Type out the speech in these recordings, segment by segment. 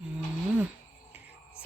ส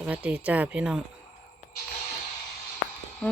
วัสดีจ้าพี่น้องอ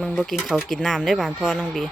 มึงบ่กินเขากินน้ำได้บานพ่อน้องบี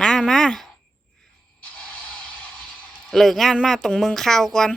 มามาเลิกงานมาต้องมึงข้าวก่อน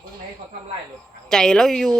เพิ่งเขาทำไร่เลยใจเราอยู่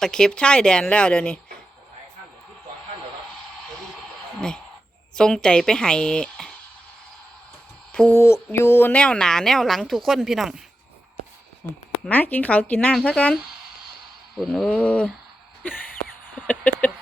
ตะเข็บชายแดนแล้วเดี๋ยวนี้นี่ทรงใจไปให้ผู้อยู่แนวหนาแนวหลังทุกคนพี่น้อง มมากินเขาวกินน้ำซะก่อนคุณเออ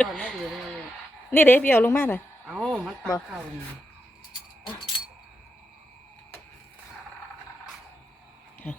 ข้าวไม่ดีเลยนี่เด้พี่เอาลงมาเลยเอ้ามันตักข้าวนี่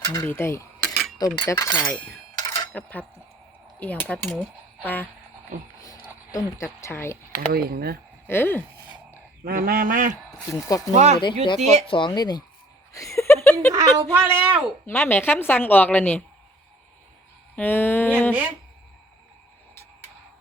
น้องดีได้ ต้มจับชายกับพัดเอียงพัดหมูปลาอืมต้มจับชายเอาเองนะเออ มามามากินกวักหนึ่งพ่ออยู่เด้อยู่เหลือติกวักสองนี่นี่กิ นข้าวพอแล้วมาแหม่คำสั่งออกแล้วนี่เอเนี่ยอเด้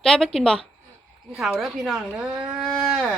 จ้อยไปกินบ่กินข้าวเด้อพี่น้องเด้อ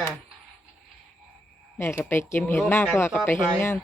แม่ก็ไปเก็บเห็ดมากโอ้เพราะว่าการก็ไปเห็นต่อไปงาน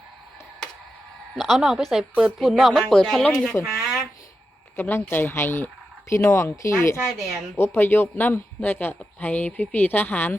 เอาน้องไปใส่เปิดพุ่นน้องมาเปิดพัดลมอยู่พุ่นเป็กำลังใจให้นะคะกำลังใจให้พี่น้องที่บ้านชายแดนอพยพน้ำแล้วก็ให้พี่ๆทหาร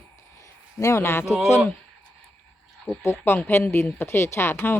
แนวหนาทุกคนผู้ปกป้องแผ่นดินประเทศชาติเฮา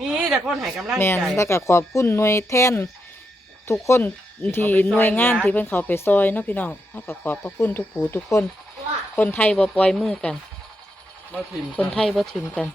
อืมมีแต่คนให้กำลังแม่นใจแล้วก็ขอบคุณหน่วยแทนทุกคนที่ที่เขาไปซอยหน่วยงานเหลือที่เพิ่นเขาไปซอยเนาะพี่น้องเฮาก็ขอบพระคุณทุกผู้ทุกคน คนไทยบ่ปล่อยมือกันบ่ถิ่มคนไทยบ่ถิ่มกัน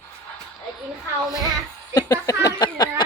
ไปกินข้าวไหมอะติดตะข้าวเหนือ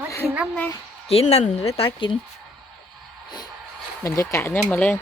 มากินน้ำไหมกินนั่นไว้ตากินบรรยากาศเนี่ยมาเลย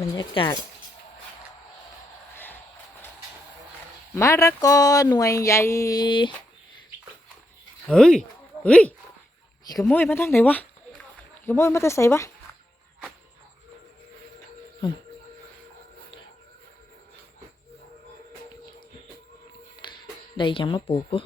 บรรยากาศ มะระกอหน่วยใหญ่ เฮ้ย เฮ้ยขโมยมาทางไหนวะขโมยมาแต่ใส่วะได้ยังมาปลูกปุ๊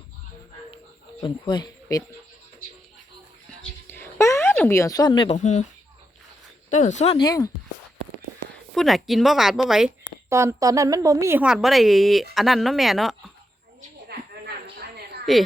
เป็นกล้วยเป็ดป้าดน้องบีอ่อนซ่อนด้วยบังฮูต้นซ่อนแห้งพูดหน่ะกินบ่หวาดบ่ไหว ตอนตอนนั้นมันบ่มีหอดบ่ได้อันนั้นเนาะแม่เนาะพี่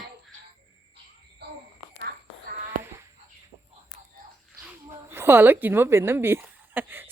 พอแล้วกินว่าเป็นน้ำบี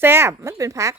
แซ่บมันเป็นพัก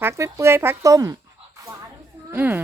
พักไปเปื่อยๆพักต้ม อืม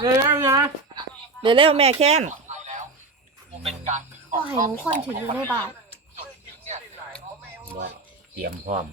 เร็วๆนะเดี๋ยวเร็วๆแม่แค้นก็ให้หนูคนถืออยู่ในบาทเตรียมพร้อม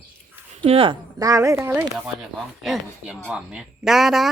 เงือด่าเลยด่าเลยแล้วก็จะต้องแกงเตรียมพร้อมไหมด่าด่า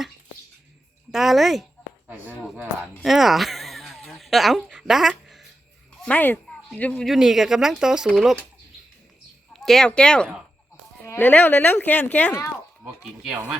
ด่าเลย ใส่ให้ลูกให้หลานเออ เออเอาด่าไม่อยู่อยู่นี่กับกำลังต่อสู้รบแก้วแก้วเร็วเร็วเร็วเร็วแค้นแค้นแล้วบ่กินแก้วมา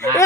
แม่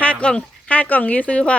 ค่ากล่องค่ากล่องยี่ซื้อพ่อ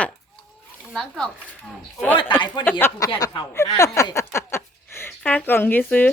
หลังกล่องโอ้ยตายพอดีอะผู้แก่เขาห้างเลย ค่ากล่องยี่ซื้อ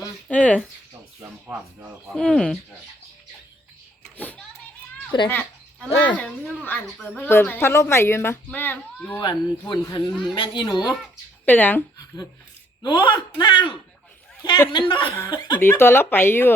อมเออ ต้องเตรียมพร้อมเจ้าความอืม ผู้ใดแม่อาม่าเห็นพี่อ่านเปิดพัดลมเปิดไหมพัดลมใหม่ยืนปะแม่อยู่อันพุ่นเพิ่นแม่นอีหนู เป็นหยังหนูน้ำแค่นมันบ่ ดีตัวเราไปอยู่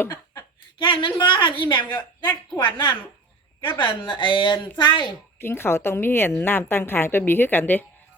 แค่นั้นบ่อันอีแหม่มก็แยกขวดน้ำก็เป็นไอ้อันไส้กินเขาวต้องมีเห็นน้ำตั้งขางตัวบีคือกันเด้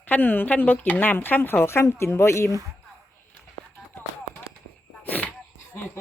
ขั้นขั้นบ่กินน้ำข้ามเขาข้ามกินบ่อิ่ม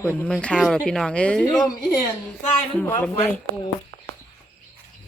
คนเมืองข้าวแล้วพี่น้องเอ้ยลมอีเห็นไส้มันหัวอืมลำไยขวดกู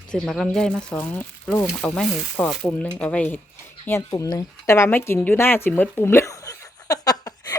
ซื้อหมักลำไยมาสองโลเอามาให้พอปุ่มหนึงเอาไว้เฮ็ดเฮียนปุ่มหนึงแต่ว่าไม่กินอยู่หน้าสิหมดปุ่มแล้ว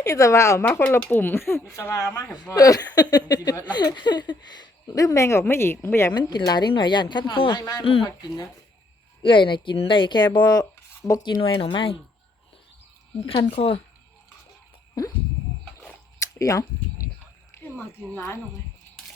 นี่แต่ว่าเอามาคนละปุ่มมิตรวามาให้พ่อสิเบิดละลืมแมงออกมาอีกไม่อยากมันกินหลายนิดหน่อยย่านขั้นคอไม่ไม่อืบ่มค่อยกินนะเอื้อยน่ะกินได้แค่บ่บ่กินหน่วยหน่อไม้มันขั้นคอหึ อีหยังพี่มากินร้านหนูไหม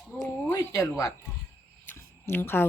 โอ้ยจรวดยังข้าว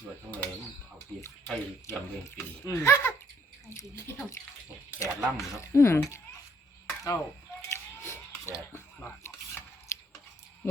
เดือดทั้งเลยเอาปีให้เตรียมเรียงกินอืมใครกินพี่ทำแกะล่ำเนาะอืมเจ้าแกะ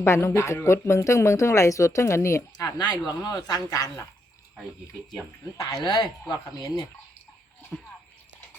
บ้านน้องบิ๊กก็กดเมืองเทั้งเมืองเทั้งไหลฟ์สดเทั้งอันนี้ขาดนายหลวงเนาะสั่งการล่ะไอ้ที่ไปเตรียมมันตายเลยพวกเขมิ้นเนี่ย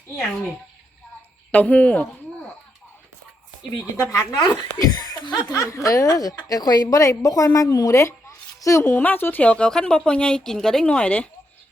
นี่ยังนี่เต้าหู้ อีบีกินแตะผักเนาะเออก็ค่อยบ่ได้บ่ค่อยมักหมูเด้ซื้อหมูมาสู้เถียวกับขั้นบ่พอใหญ่กินก็ได้หน่อยเด้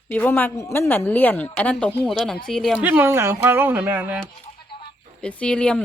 บีบ่มักมันนั่นเลี่ยน อันนั้นเต้าหู้ตัวนั้นสี่เหลี่ยมพี่มองหนังควายร้องเห็นไหมเนี่ยเป็นสี่เหลี่ยม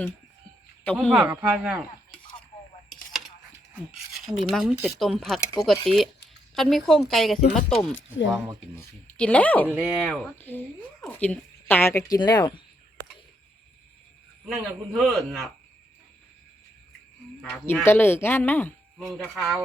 เต้าต้องหู้ผ่ากับพายแล้วอันบีมักมันเป็นต้มผักปกติคันมีโครงไก่ก็สิมาต้มฟองมากินหมดพี่กินแล้ว กินแล้วก็กินกินตาก็กินแล้ว นั่งกับคุณเทิร์นน่ะ กินแตะเลิกงานมามึงจะขาว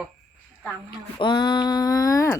ต่างหากว้าด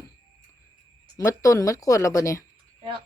หมดต้นหมดโคตรแล้วบ่เนี่ยแล้ว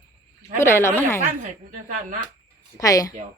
ผู้ใดเรามาให้สั้นให้กูจะสั้นนะไผ่เจียว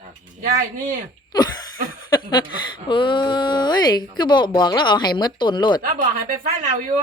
ตากนี่ยายนี่เอ้ย คือบอกบอกแล้วเอาให้หมดต้นโลดแล้วบอกให้ไปฟันเอาอยู่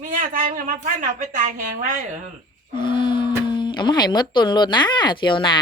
มีหน้าใจมึงมาฟันเอาไปตากแหงไว้เหรออืมเอามาให้หมดต้นโลดนะเที่ยวนา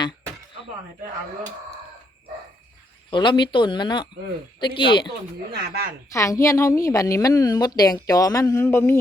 เขาบอกให้ไปเอาอยู่ ของเรามีต้นมันเนาะ เออตะกี้ มีสองต้นอยู่หน้าบ้านข้างเฮียนเฮามีบัดนี้มันมดแดงเจาะมันมันบ่มี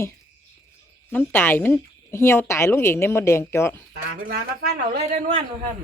มันตายมันเหี่ยวตายลงเองได้มดแดงเจาะตาเป็นมามาฟันเอาเลยได้นวลนูท่าน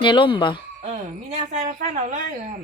ในร่มบ่เออ มีหน้าใจมาฟันเอาเลยท่าน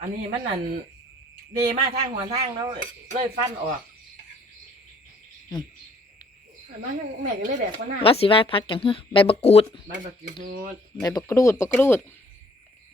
อันนี้มันนั่นเดมาทางหัวทางแล้วเลยฟันออกเหมือนว่าแม่ก็เลยแบบว่าหน้าว่าสิไหว้พักจังเฮ้อใบบักกูด ใบบักกีฮูด ใบบักรูดบักรูด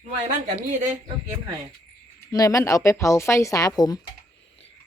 หน่วยมันกับมีเด้ต้องเก็บให้เนยมันเอาไปเผาไฟสาผม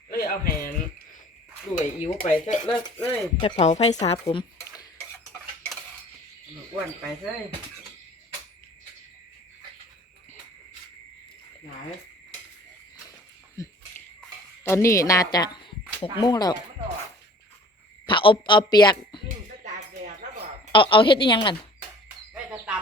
เลยเอาแหนด้วยอิ๋วไปเถอะเลิกเลยไปเผาไฟสาผมอ้วนไปเถอะหลายตอนนี้น่าจะหกโมงแล้วเผาเอาเอาเปียก นี่มันจะจากแดดแล้วบอกเอาเอาเฮ็ดอีหยังกันไว้จะต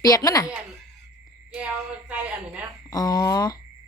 เปียกำมันน่ะ แก้วใส่อันนี้ไหมอ๋อ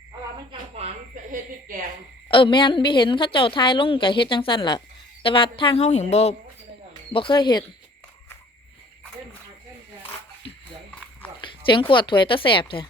เอาละมันจังหวานเฮ็ดพริกแกงเออแม่นบิเห็นเขาเจ้าทายลงกับเฮ็ดจังสั้นล่ะ แต่ว่าทางเฮาเห็นบ่บ่เคยเฮ็ดเสียงขวดถวยตะแสบแท้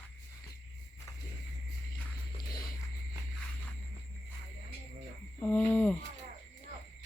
โอ้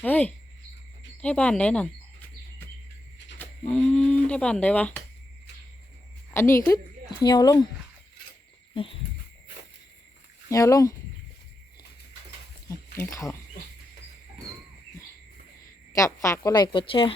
เฮ้ยไทยบ้านได้นั่นอืมไทยบ้านได้วะอันนี้คือ เหี่ยวลงเหี่ยวลงนี่เขากับฝากกดไลค์กดแชร์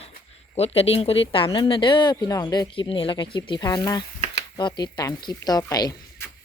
กดกระดิ่งกดติดตามนั่นนะเด้อพี่น้องเด้อคลิปนี้แล้วก็คลิปที่ผ่านมารอติดตามคลิปต่อไป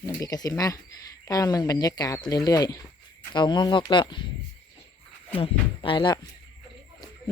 นบีกสิมาพาเมืองบรรยากาศเรื่อยๆเก่างอกๆแล้วนู่นไปแล้ว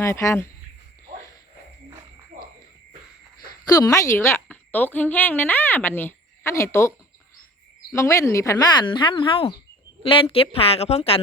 นายพันขึ้นมาอีกแล้ว ตกแห้งๆเลยนะบัดนี้ท่านให้ตกบางเว้นนี่ผันมานห้ำเฮาแล่นเก็บผากับพ้องกัน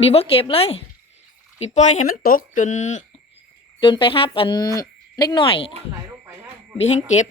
บีบ่เก็บเลยบีปล่อยให้มันตกจน จนไปหับอันเล็กหน่อยไหลลงไปให้บีให้เก็บ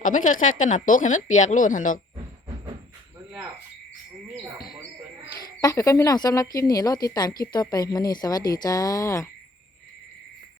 เอาไม่คักๆกันนะตกให้มันเปียกโลดหันดอกไปไปก่อนพี่น้องสำหรับคลิปนี้รอติดตามคลิปต่อไปมื้อนี้สวัสดีจ้า